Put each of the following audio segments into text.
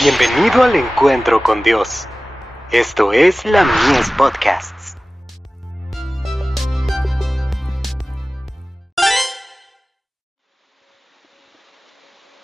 Bienvenido al encuentro con Dios. Esto es la Mies Podcasts.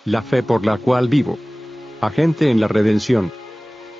La fe por la cual vivo. Agente en la redención.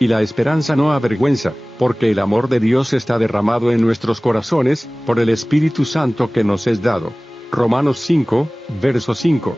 Y la esperanza no avergüenza, porque el amor de Dios está derramado en nuestros corazones, por el Espíritu Santo que nos es dado. Romanos 5, verso 5.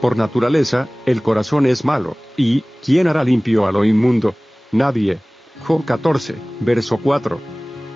Por naturaleza, el corazón es malo, y ¿quién hará limpio a lo inmundo? Nadie. Job 14, verso 4.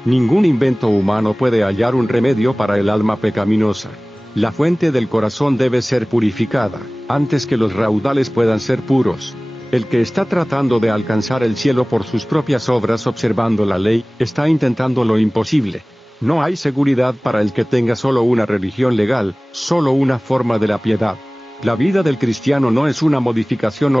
Ningún invento humano puede hallar un remedio para el alma pecaminosa. La fuente del corazón debe ser purificada, antes que los raudales puedan ser puros. El que está tratando de alcanzar el cielo por sus propias obras observando la ley, está intentando lo imposible. No hay seguridad para el que tenga solo una religión legal, solo una forma de la piedad. La vida del cristiano no es una modificación o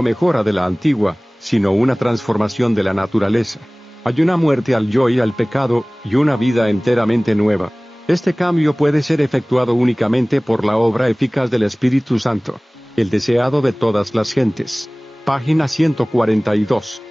mejora de la antigua, sino una transformación de la naturaleza. Hay una muerte al yo y al pecado, y una vida enteramente nueva. Este cambio puede ser efectuado únicamente por la obra eficaz del Espíritu Santo, el deseado de todas las gentes. Página 142.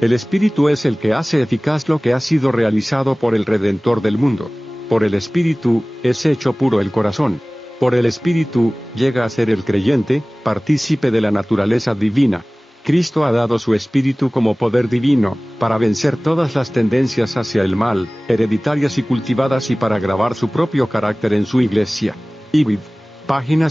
El Espíritu es el que hace eficaz lo que ha sido realizado por el Redentor del mundo. Por el Espíritu, es hecho puro el corazón. Por el Espíritu, llega a ser el creyente, partícipe de la naturaleza divina. Cristo ha dado su Espíritu como poder divino, para vencer todas las tendencias hacia el mal, hereditarias y cultivadas y para grabar su propio carácter en su iglesia. Ibid. Página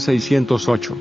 608.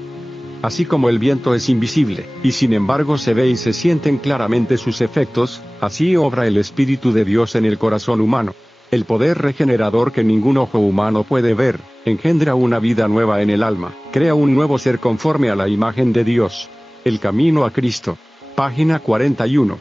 Así como el viento es invisible, y sin embargo se ve y se sienten claramente sus efectos, así obra el Espíritu de Dios en el corazón humano. El poder regenerador que ningún ojo humano puede ver, engendra una vida nueva en el alma, crea un nuevo ser conforme a la imagen de Dios. El camino a Cristo. Página 41.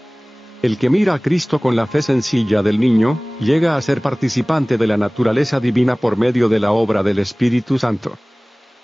El que mira a Cristo con la fe sencilla del niño, llega a ser participante de la naturaleza divina por medio de la obra del Espíritu Santo.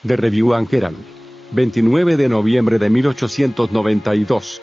De Review and Herald. 29 de noviembre de 1892.